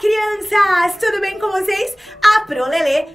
crianças! Tudo bem com vocês? A Prolelê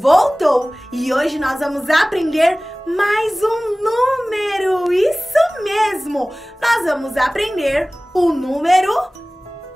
voltou e hoje nós vamos aprender mais um número. Isso mesmo! Nós vamos aprender o número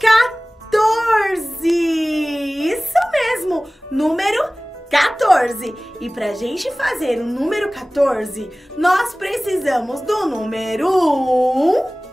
14. Isso mesmo! Número 14. E pra gente fazer o número 14, nós precisamos do número 1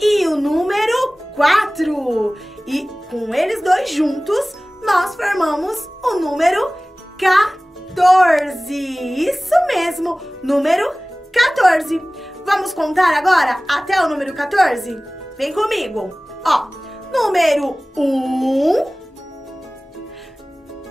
e o número 4. E com eles dois juntos, nós formamos o número 14. Isso mesmo, número 14. Vamos contar agora até o número 14? Vem comigo. Ó, número 1,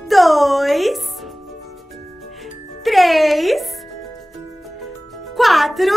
2, 3, 4,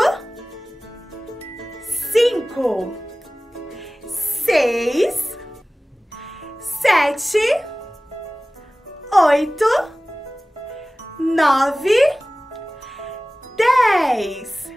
5, 7, oito, nove, dez,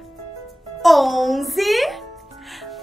onze,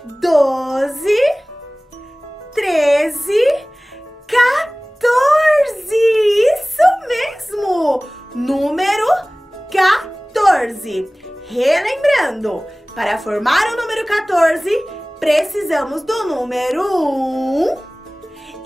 doze, treze, quatorze. Isso mesmo! Número 14. Relembrando, para formar o número 14, precisamos do número 1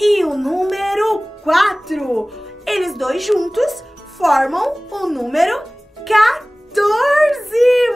e o número 4. Eles dois juntos formam o número 14.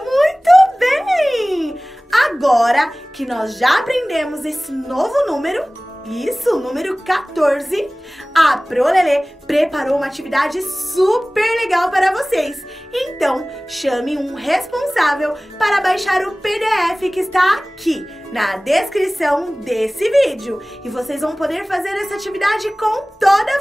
Muito bem! Agora que nós já aprendemos esse novo número, isso, número 14, a Prolelê preparou uma atividade super legal para vocês. Então, chame um responsável para baixar o PDF que está aqui na descrição desse vídeo. E vocês vão poder fazer essa atividade com toda a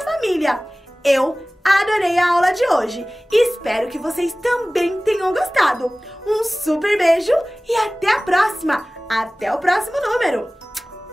família. Eu adorei a aula de hoje. Espero que vocês também tenham gostado. Um super beijo e até a próxima. Até o próximo número.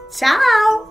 Tchau!